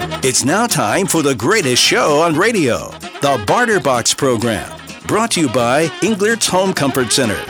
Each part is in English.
It's now time for the greatest show on radio, the Barter Box program, brought to you by Englert's Home Comfort Center.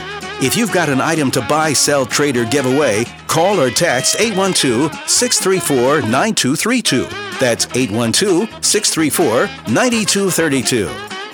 If you've got an item to buy, sell, trade, or give away, call or text 812 634 9232. That's 812 634 9232.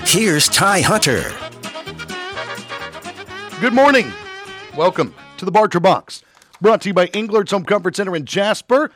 Here's Ty Hunter. Good morning. Welcome to the Barter Box, brought to you by Englert's Home Comfort Center in Jasper.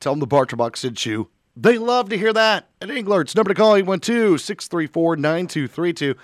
Tell them the Barter Box sent you. They love to hear that at Englert's. Number to call 812 634 9232.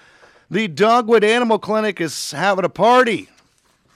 The Dogwood Animal Clinic is having a party.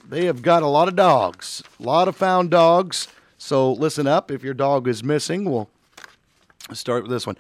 They have got a lot of dogs, a lot of found dogs. So listen up. If your dog is missing, we'll start with this one.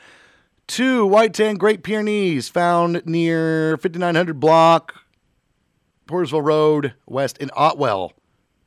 Two white tan Great Pyrenees found near 5900 block, Portersville Road, west in Otwell.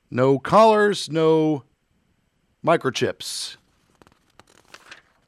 No collars, no microchips.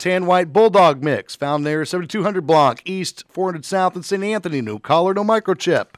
Tan white bulldog mix found there 7200 block, east 400 south in St. Anthony. No collar, no microchip.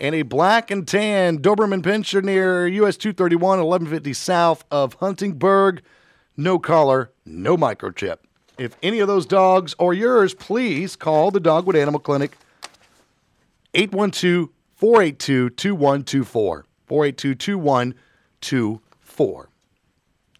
And a black and tan Doberman Pinscher near US 231, 1150 south of Huntingburg. No collar, no microchip. If any of those dogs are yours, please call the Dogwood Animal Clinic 812 482 2124. 482 2124.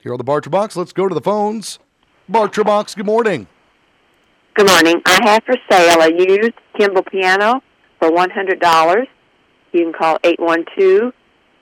Here on the Barter Box, let's go to the phones. Barter Box, good morning. Good morning. I have for sale a used Kimball piano for $100. You can call 812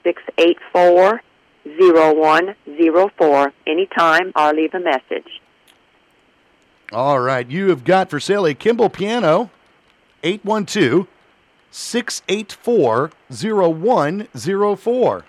684 0104 anytime or leave a message. All right. You have got for sale a Kimball piano, 812 684 0104.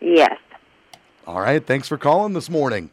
Yes. All right. Thanks for calling this morning.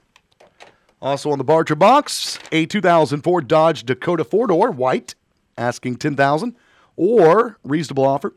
Also on the Barter box, a 2004 Dodge Dakota four door white, asking 10000 or reasonable offer,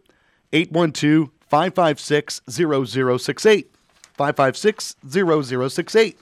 812 556 0068. 556 0068.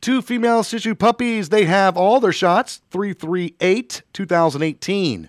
Two female Shih Tzu puppies. They have all their shots. 338 2018.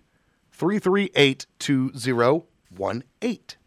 338 2018.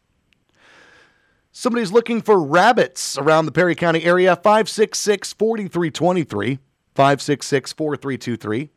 Somebody's looking for rabbits around the Perry County area. 566 4323. 566 4323.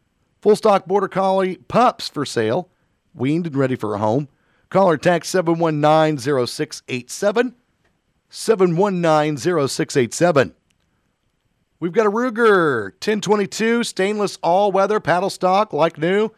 Full stock border collie pups for sale. Weaned and ready for a home. Call or text 719 0687. 719 0687. We've got a Ruger 1022 stainless all weather paddle stock like new.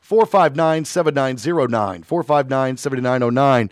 459 7909. 459 7909.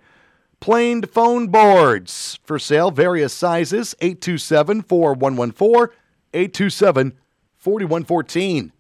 Planed phone boards for sale, various sizes 827 4114, 827 4114.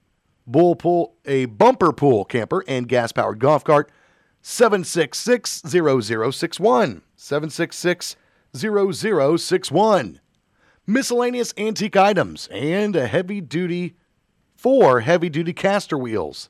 Bull pool, a bumper pool camper and gas powered golf cart 766 0061. 766 0061. Miscellaneous antique items and a heavy duty, four heavy duty caster wheels.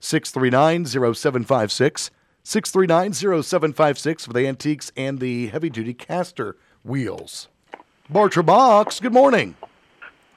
639 0756. 639 0756 for the antiques and the heavy duty caster wheels. Barter Box, good morning.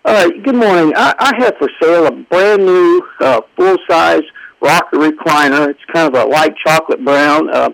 Uh, good morning. I, I have for sale a brand new uh, full size rocker recliner. It's kind of a light chocolate brown. Uh,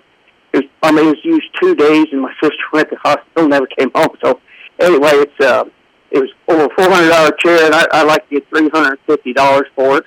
it was, I mean, it was used two days, and my sister went to the hospital, never came home. So anyway, it's uh, it was over a four hundred dollar chair, and I, I'd like to get three hundred fifty dollars for it.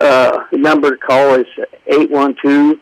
Uh, the number to call is eight one two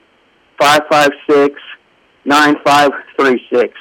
five five six nine five three six.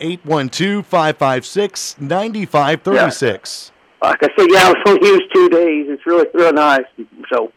812 556 9536. Like I said, yeah, I was only used two days. It's really, real nice. So,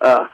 uh,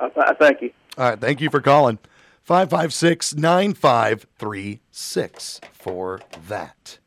I, I thank you. All right, thank you for calling. 556 9536 for that.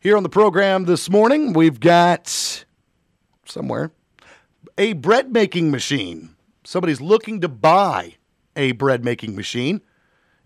Here on the program this morning, we've got somewhere a bread making machine. Somebody's looking to buy a bread making machine.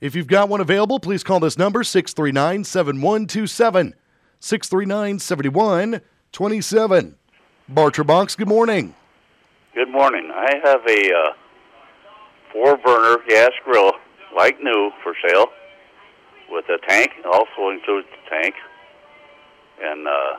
If you've got one available, please call this number 639 7127. 639 7127. Barter Box, good morning. Good morning. I have a uh, four burner gas grill, like new, for sale, with a tank. Also includes the tank. And uh,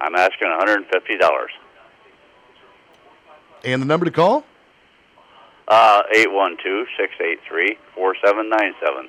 I'm asking $150. And the number to call? Uh, 812 683 4797.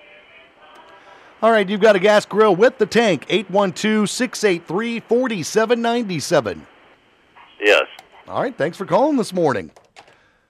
All right, you've got a gas grill with the tank. 812 683 4797. Yes. All right, thanks for calling this morning.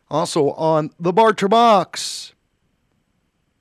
Also on the Barter Box,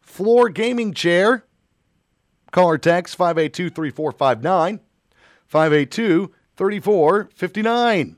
floor gaming chair. Call or text 582 3459, 582 3459.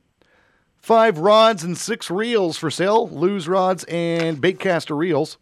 Five rods and six reels for sale. Lew's rods and baitcaster reels.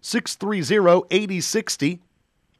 630 8060.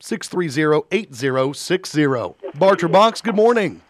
630 8060. Barter Box, good morning.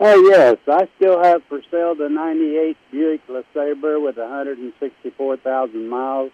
Oh, yes. I still have for sale the 98 Buick LeSabre with 164,000 miles.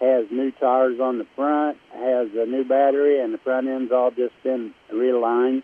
Has new tires on the front, has a new battery, and the front end's all just been realigned.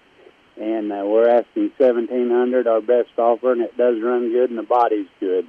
And uh, we're asking 1700 our best offer, and it does run good, and the body's good.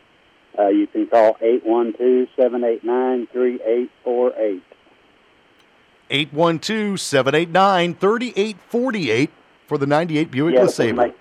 Uh, you can call 812 789 3848. 812 789 3848 for the 98 Buick Yes, it'll LeSabre. make,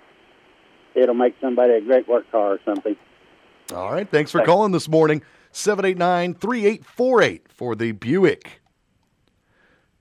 it'll make somebody a great work car or something. All right. Thanks for calling this morning. 789 3848 for the Buick.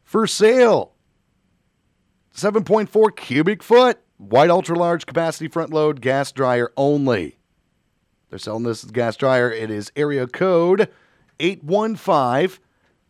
For sale, 7.4 cubic foot, white ultra large capacity front load gas dryer only. They're selling this as gas dryer. It is area code 815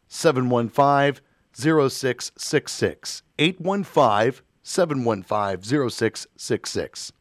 715 0666. 815 715 0666.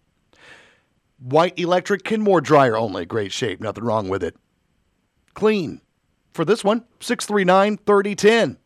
White electric Kenmore dryer only. Great shape. Nothing wrong with it. Clean. For this one, 639 3010.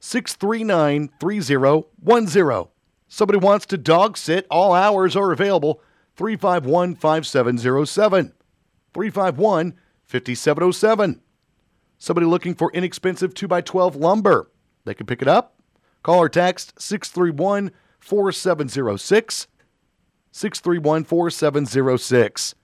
639 3010. Somebody wants to dog sit. All hours are available. 351 5707. 351 5707. Somebody looking for inexpensive 2x12 lumber. They can pick it up. Call or text 631 4706. 631 4706.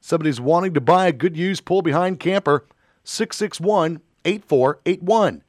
Somebody's wanting to buy a good used pull behind camper. 661 8481.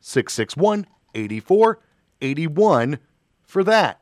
661 8481 for that.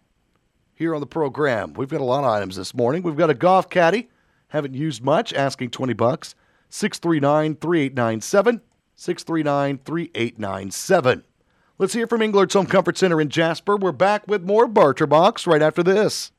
Here on the program, we've got a lot of items this morning. We've got a golf caddy, haven't used much, asking 20 bucks. 639 3897. 639 3897. Let's hear from Englert's Home Comfort Center in Jasper. We're back with more Barter Box right after this.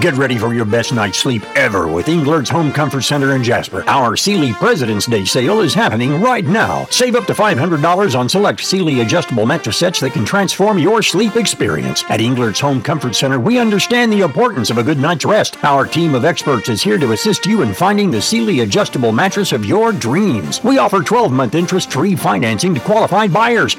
Get ready for your best night's sleep ever with Englert's Home Comfort Center in Jasper. Our Sealy President's Day sale is happening right now. Save up to $500 on select Sealy adjustable mattress sets that can transform your sleep experience. At Englert's Home Comfort Center, we understand the importance of a good night's rest. Our team of experts is here to assist you in finding the Sealy adjustable mattress of your dreams. We offer 12-month interest-free financing to qualified buyers,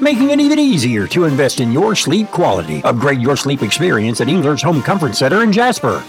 making it even easier to invest in your sleep quality. Upgrade your sleep experience at Englert's Home Comfort Center in Jasper.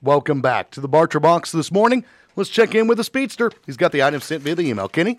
Welcome back to the Barter Box this morning. Let's check in with the speedster. He's got the item sent via the email. Kenny?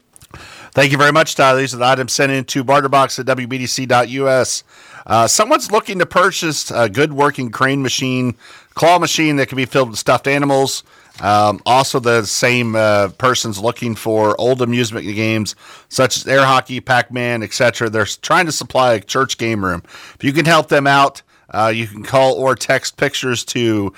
Thank you very much, Tyler. These are the items sent in to barterbox at wbdc.us. Uh, someone's looking to purchase a good working crane machine, claw machine that can be filled with stuffed animals. Um, also, the same uh, person's looking for old amusement games such as air hockey, Pac Man, etc. They're trying to supply a church game room. If you can help them out, uh, you can call or text pictures to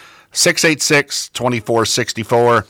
686 2464,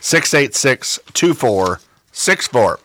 686 2464.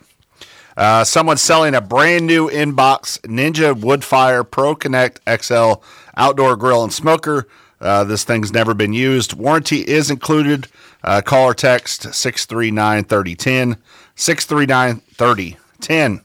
Uh, someone's selling a brand new inbox Ninja Woodfire Pro Connect XL outdoor grill and smoker. Uh, this thing's never been used. Warranty is included. Uh, call or text 639 3010. 639 3010.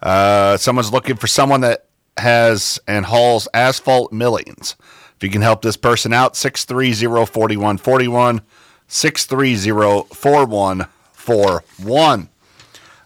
Uh, someone's looking for someone that has and hauls asphalt millings. If you can help this person out, 630 4141. 630 4141.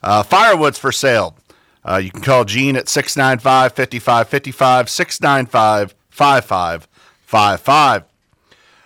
Uh, firewood's for sale. Uh, you can call Gene at 695 5555, 695 5555.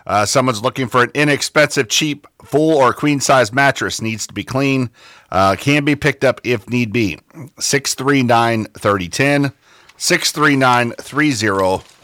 Uh, someone's looking for an inexpensive, cheap, full or queen size mattress. Needs to be clean. Uh, can be picked up if need be. 639 3010, 639 3010.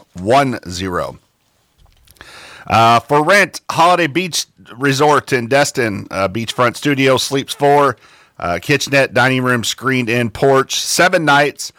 Uh, for rent, Holiday Beach Resort in Destin, uh, beachfront studio, sleeps four, uh, kitchenette, dining room, screened in porch, seven nights,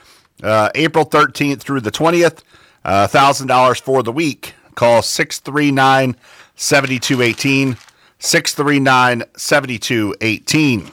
uh, April 13th through the 20th, uh, $1,000 for the week. Call 639 7218, 639 7218.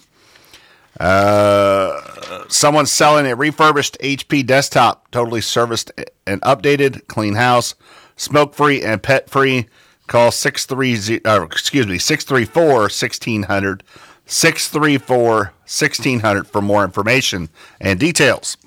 Someone's selling a refurbished HP desktop, totally serviced and updated, clean house, smoke free and pet free. Call 630, uh, excuse me, 634 1600. 634 1600 for more information and details.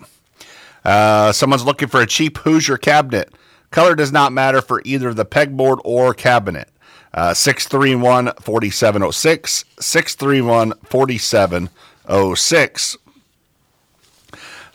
Uh, someone's looking for a cheap Hoosier cabinet. Color does not matter for either the pegboard or cabinet. Uh, 631 4706. 631 4706.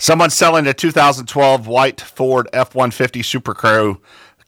Someone's selling a 2012 white Ford F 150 SuperCrew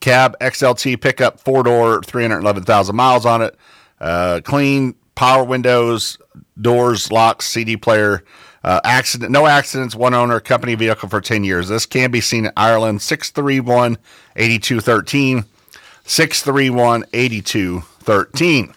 cab XLT pickup, four door, 311,000 miles on it. Uh, clean power windows, doors, locks, CD player. Uh, accident, no accidents, one owner, company vehicle for 10 years. This can be seen in Ireland, 631 8213. 631 8213.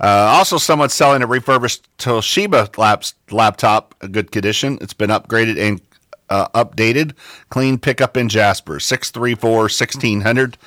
Uh, also, someone selling a refurbished Toshiba laps, laptop, a good condition. It's been upgraded and uh, updated. Clean pickup in Jasper, 634 1600.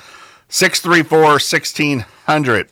634 1600.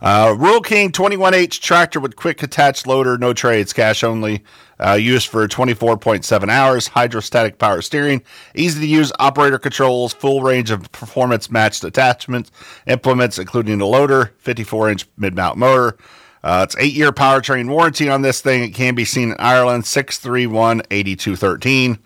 Uh, Rural King 21H tractor with quick attached loader, no trades, cash only. Uh, used for 24.7 hours, hydrostatic power steering, easy to use operator controls, full range of performance matched attachments, implements, including the loader, 54 inch mid mount motor. Uh, it's eight year powertrain warranty on this thing. It can be seen in Ireland, 631 8213.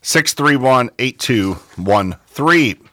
631 8213.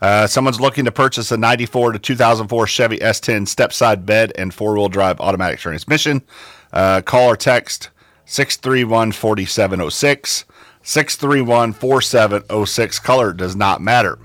Uh, someone's looking to purchase a 94 to 2004 Chevy S10 step side bed and four wheel drive automatic transmission. Uh, call or text 631 4706. 631 4706. Color does not matter.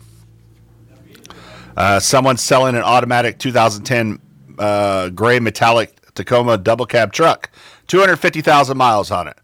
Uh, selling an automatic 2010 uh, gray metallic Tacoma double cab truck, 250,000 miles on it.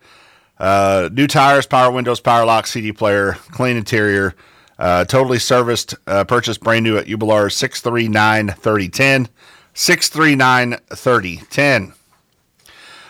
Uh, new tires, power windows, power lock, CD player, clean interior. Uh, totally serviced, uh, purchased brand new at Uebelhor 639 3010. 639 3010.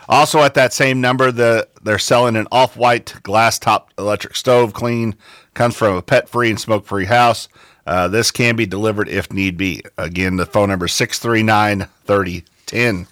Also, at that same number, the they're selling an off white glass top electric stove clean. Comes from a pet free and smoke free house. Uh, this can be delivered if need be. Again, the phone number is 639 3010.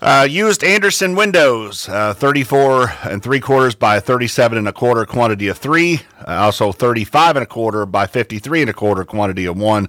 Uh, used Andersen windows, uh, 34 and three quarters by 37 and a quarter quantity of three. Uh, also 35 and a quarter by 53 and a quarter quantity of one.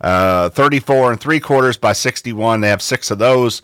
Uh, 34 and three quarters by 61. They have six of those.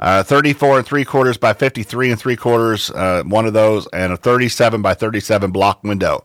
Uh, 34 and three quarters by 53 and three quarters, uh, one of those, and a 37 by 37 block window.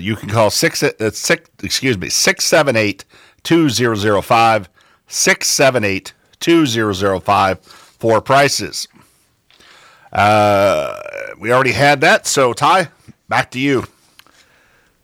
you can call six, six excuse me, 678 2005, 678 2005 for prices. Uh, we already had that, so Ty, back to you.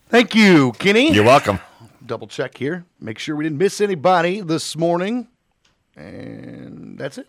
Thank you, Kenny. You're welcome. Double check here. Make sure we didn't miss anybody this morning. And that's it.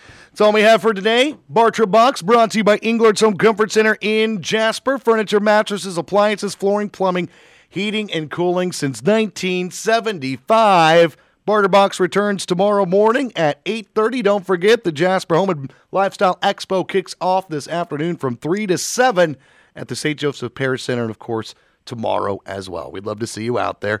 That's all we have for today. Barter Box brought to you by Englert's Home Comfort Center in Jasper. Furniture, mattresses, appliances, flooring, plumbing, heating, and cooling since 1975. Barter Box returns tomorrow morning at 8.30. Don't forget, the Jasper Home and Lifestyle Expo kicks off this afternoon from 3 to 7 at the St. Joseph Parish Center, and of course, tomorrow as well. We'd love to see you out there.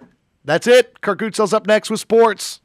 That's it. Kirk Goodsell's up next with sports.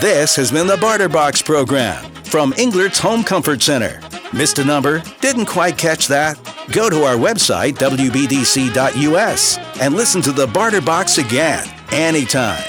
This has been the Barter Box program from Englert's Home Comfort Center. Missed a number? Didn't quite catch that? Go to our website, wbdc.us, and listen to the Barter Box again anytime.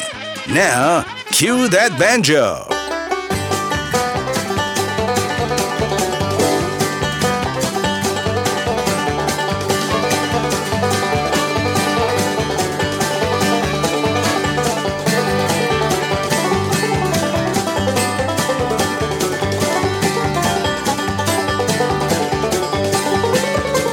Now, cue that banjo.